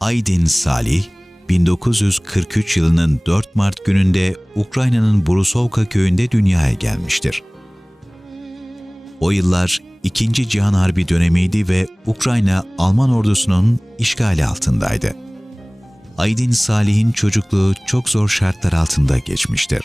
Aydin Salih, 1943 yılının 4 Mart gününde Ukrayna'nın Brusovka köyünde dünyaya gelmiştir. O yıllar İkinci Cihan Harbi dönemiydi ve Ukrayna Alman ordusunun işgali altındaydı. Aydin Salih'in çocukluğu çok zor şartlar altında geçmiştir.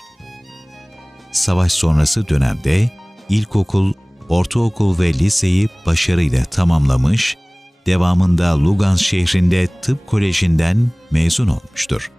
Savaş sonrası dönemde ilkokul, ortaokul ve liseyi başarıyla tamamlamış, devamında Lugansk şehrinde tıp kolejinden mezun olmuştur.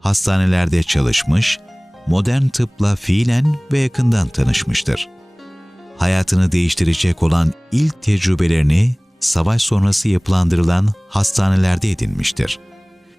Hastanelerde çalışmış, modern tıpla fiilen ve yakından tanışmıştır. Hayatını değiştirecek olan ilk tecrübelerini savaş sonrası yapılandırılan hastanelerde edinmiştir.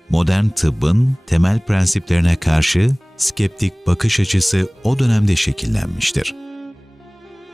Modern tıbbın temel prensiplerine karşı skeptik bakış açısı o dönemde şekillenmiştir.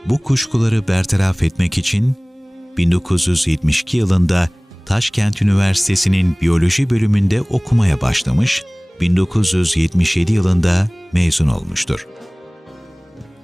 Bu kuşkuları bertaraf etmek için 1972 yılında Taşkent Üniversitesi'nin biyoloji bölümünde okumaya başlamış, 1977 yılında mezun olmuştur.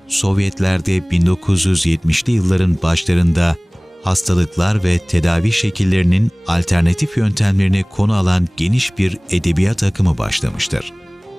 Sovyetlerde 1970'li yılların başlarında hastalıklar ve tedavi şekillerinin alternatif yöntemlerini konu alan geniş bir edebiyat akımı başlamıştır.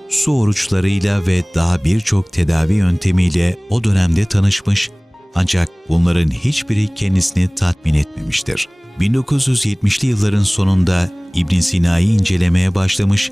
Su oruçlarıyla ve daha birçok tedavi yöntemiyle o dönemde tanışmış ancak bunların hiçbiri kendisini tatmin etmemiştir. 1970'li yılların sonunda İbn Sina'yı incelemeye başlamış,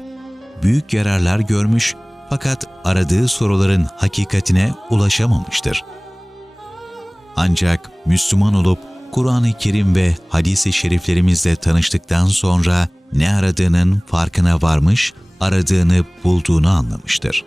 büyük yararlar görmüş fakat aradığı soruların hakikatine ulaşamamıştır. Ancak Müslüman olup Kur'an-ı Kerim ve hadis-i şeriflerimizle tanıştıktan sonra ne aradığının farkına varmış, aradığını bulduğunu anlamıştır.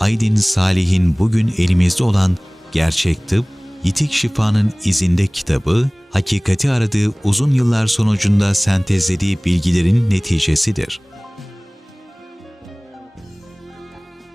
Aydin Salih'in bugün elimizde olan Gerçek Tıp, Yitik Şifa'nın izinde kitabı, hakikati aradığı uzun yıllar sonucunda sentezlediği bilgilerin neticesidir.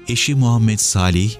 Eşi Muhammed Salih,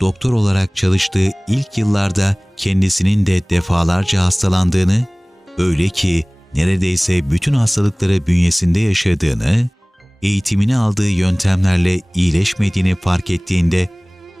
doktor olarak çalıştığı ilk yıllarda kendisinin de defalarca hastalandığını, öyle ki neredeyse bütün hastalıkları bünyesinde yaşadığını, eğitimini aldığı yöntemlerle iyileşmediğini fark ettiğinde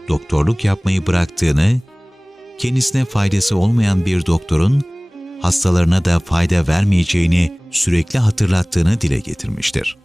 doktorluk yapmayı bıraktığını, kendisine faydası olmayan bir doktorun hastalarına da fayda vermeyeceğini sürekli hatırlattığını dile getirmiştir.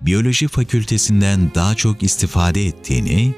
Biyoloji fakültesinden daha çok istifade ettiğini,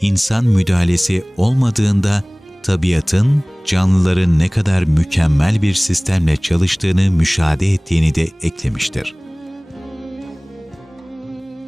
insan müdahalesi olmadığında tabiatın, canlıların ne kadar mükemmel bir sistemle çalıştığını müşahede ettiğini de eklemiştir.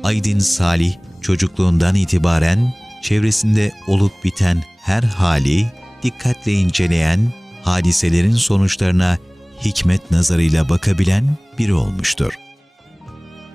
Aydın Salih çocukluğundan itibaren çevresinde olup biten her hali dikkatle inceleyen, hadiselerin sonuçlarına hikmet nazarıyla bakabilen biri olmuştur.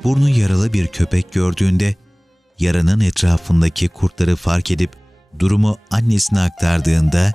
Burnu yaralı bir köpek gördüğünde yaranın etrafındaki kurtları fark edip durumu annesine aktardığında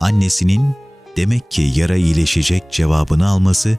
annesinin demek ki yara iyileşecek cevabını alması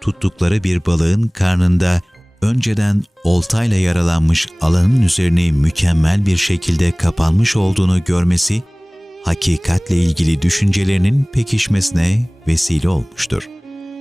tuttukları bir balığın karnında önceden oltayla yaralanmış alanın üzerine mükemmel bir şekilde kapanmış olduğunu görmesi, hakikatle ilgili düşüncelerinin pekişmesine vesile olmuştur.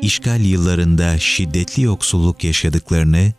İşgal yıllarında şiddetli yoksulluk yaşadıklarını,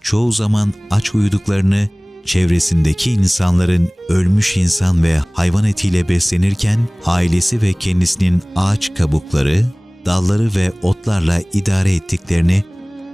çoğu zaman aç uyuduklarını, çevresindeki insanların ölmüş insan ve hayvan etiyle beslenirken ailesi ve kendisinin ağaç kabukları, dalları ve otlarla idare ettiklerini,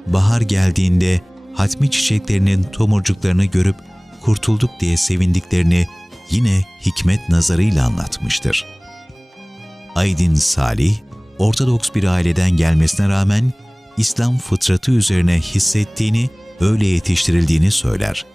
bahar geldiğinde hatmi çiçeklerinin tomurcuklarını görüp kurtulduk diye sevindiklerini yine hikmet nazarıyla anlatmıştır. Aydin Salih, Ortodoks bir aileden gelmesine rağmen İslam fıtratı üzerine hissettiğini, öyle yetiştirildiğini söyler.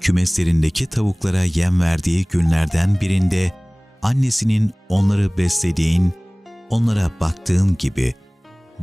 Kümeslerindeki tavuklara yem verdiği günlerden birinde annesinin onları beslediğin, onlara baktığın gibi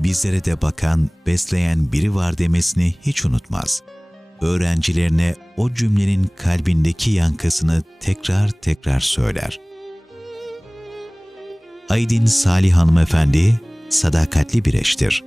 bizlere de bakan, besleyen biri var demesini hiç unutmaz. Öğrencilerine o cümlenin kalbindeki yankısını tekrar tekrar söyler. Aydin Salih hanımefendi sadakatli bir eştir.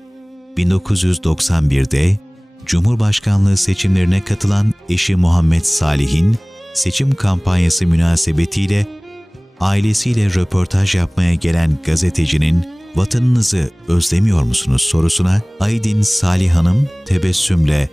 1991'de Cumhurbaşkanlığı seçimlerine katılan eşi Muhammed Salih'in seçim kampanyası münasebetiyle ailesiyle röportaj yapmaya gelen gazetecinin vatanınızı özlemiyor musunuz sorusuna Aydin Salih Hanım tebessümle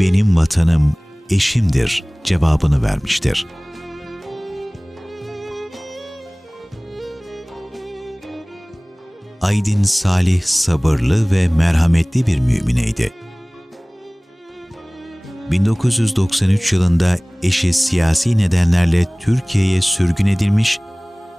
benim vatanım eşimdir cevabını vermiştir. Aydin Salih sabırlı ve merhametli bir mümineydi. 1993 yılında eşi siyasi nedenlerle Türkiye'ye sürgün edilmiş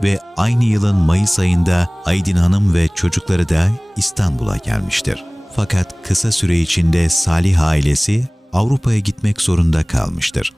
ve aynı yılın Mayıs ayında Aydin Hanım ve çocukları da İstanbul'a gelmiştir. Fakat kısa süre içinde Salih ailesi Avrupa'ya gitmek zorunda kalmıştır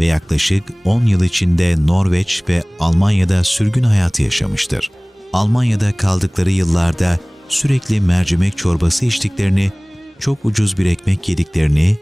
ve yaklaşık 10 yıl içinde Norveç ve Almanya'da sürgün hayatı yaşamıştır. Almanya'da kaldıkları yıllarda sürekli mercimek çorbası içtiklerini, çok ucuz bir ekmek yediklerini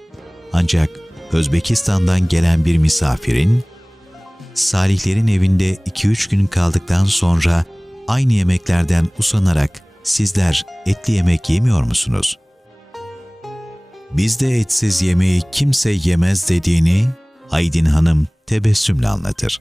ancak Özbekistan'dan gelen bir misafirin Salihlerin evinde 2-3 gün kaldıktan sonra aynı yemeklerden usanarak sizler etli yemek yemiyor musunuz? Bizde etsiz yemeği kimse yemez dediğini Aydin Hanım tebessümle anlatır.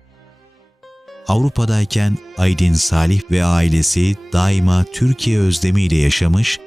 Avrupa'dayken Aydin Salih ve ailesi daima Türkiye özlemiyle yaşamış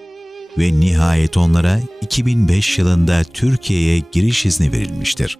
ve nihayet onlara 2005 yılında Türkiye'ye giriş izni verilmiştir.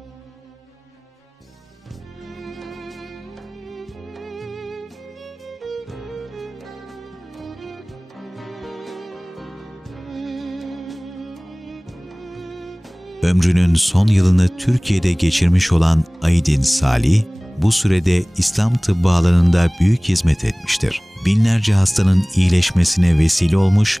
Ömrünün son yılını Türkiye'de geçirmiş olan Aydin Salih, bu sürede İslam tıbbı alanında büyük hizmet etmiştir. Binlerce hastanın iyileşmesine vesile olmuş,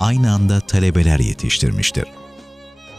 aynı anda talebeler yetiştirmiştir.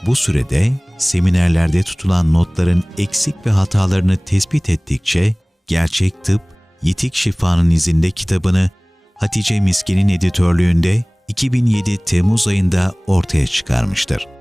Bu sürede seminerlerde tutulan notların eksik ve hatalarını tespit ettikçe Gerçek Tıp, Yitik Şifa'nın izinde kitabını Hatice Miskin'in editörlüğünde 2007 Temmuz ayında ortaya çıkarmıştır.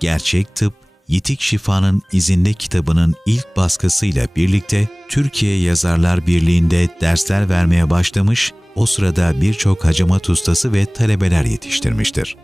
Gerçek Tıp, Yitik Şifa'nın izinde kitabının ilk baskısıyla birlikte Türkiye Yazarlar Birliği'nde dersler vermeye başlamış, o sırada birçok hacamat ustası ve talebeler yetiştirmiştir.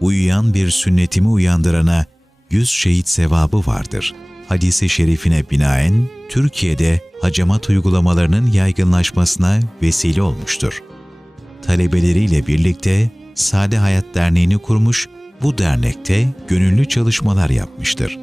Uyuyan bir sünnetimi uyandırana yüz şehit sevabı vardır. Hadisi şerifine binaen Türkiye'de hacamat uygulamalarının yaygınlaşmasına vesile olmuştur. Talebeleriyle birlikte Sade Hayat Derneği'ni kurmuş, bu dernekte gönüllü çalışmalar yapmıştır.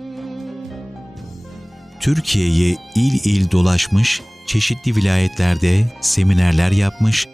Türkiye'yi il il dolaşmış, çeşitli vilayetlerde seminerler yapmış,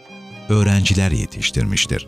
öğrenciler yetiştirmiştir.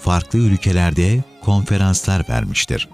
Farklı ülkelerde konferanslar vermiştir.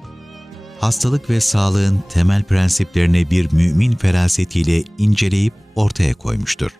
Hastalık ve sağlığın temel prensiplerini bir mümin ferasetiyle inceleyip ortaya koymuştur.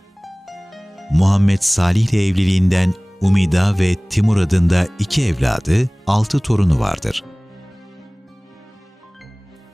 Muhammed Salih ile evliliğinden Umida ve Timur adında iki evladı, altı torunu vardır.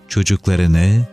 Çocuklarını,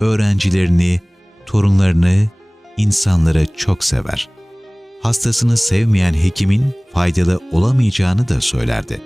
öğrencilerini, torunlarını, insanları çok sever. Hastasını sevmeyen hekimin faydalı olamayacağını da söylerdi.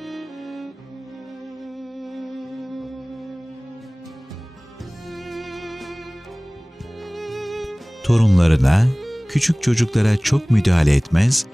Torunlarına, küçük çocuklara çok müdahale etmez,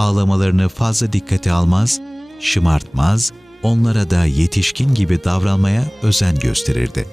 ağlamalarını fazla dikkate almaz, şımartmaz, onlara da yetişkin gibi davranmaya özen gösterirdi.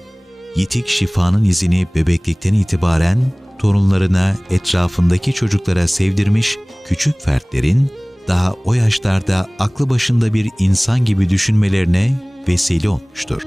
Yitik şifanın izini bebeklikten itibaren torunlarına, etrafındaki çocuklara sevdirmiş küçük fertlerin daha o yaşlarda aklı başında bir insan gibi düşünmelerine vesile olmuştur.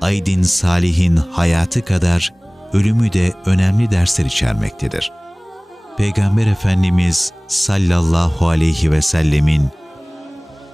Aydin Salih'in hayatı kadar ölümü de önemli dersler içermektedir. Peygamber Efendimiz sallallahu aleyhi ve sellemin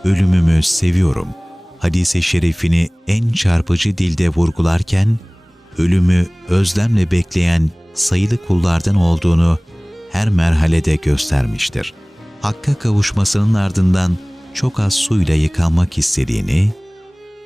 ölümümü seviyorum hadise şerifini en çarpıcı dilde vurgularken ölümü özlemle bekleyen sayılı kullardan olduğunu her merhalede göstermiştir. Hakka kavuşmasının ardından çok az suyla yıkanmak istediğini,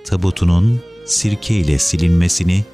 tabutunun sirke ile silinmesini,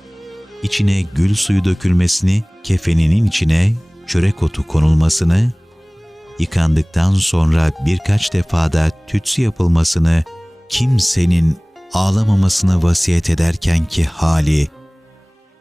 içine gül suyu dökülmesini, kefeninin içine çörek otu konulmasını, yıkandıktan sonra birkaç defada tütsü yapılmasını, kimsenin ağlamamasını vasiyet ederken ki hali,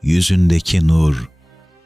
yüzündeki nur,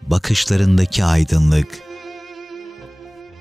bakışlarındaki aydınlık,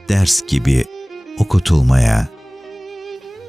ders gibi okutulmaya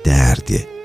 değerdi.''